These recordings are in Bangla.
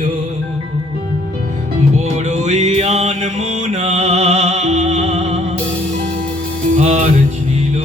ছিল। বড়ই আনমোনা আর ছিল।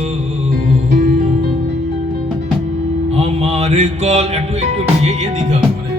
আমার কল একটু একটু ইয়ে ইয়ে দিঘা মানে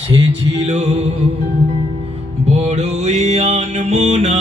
সে ছিল বড়ই আনমোনা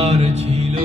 আর ছিল।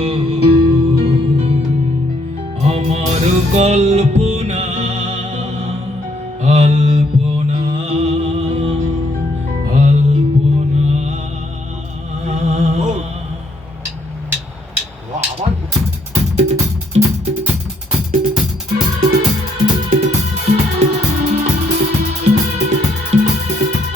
শুধু কল্পনা আল্পনা আল্পনা। আবার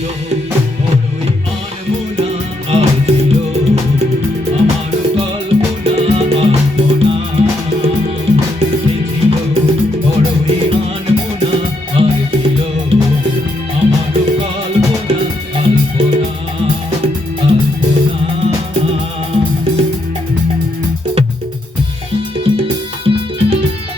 No.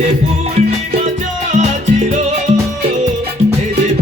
যে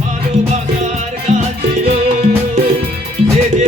ভালোবাসার কাজ ছিল সে যে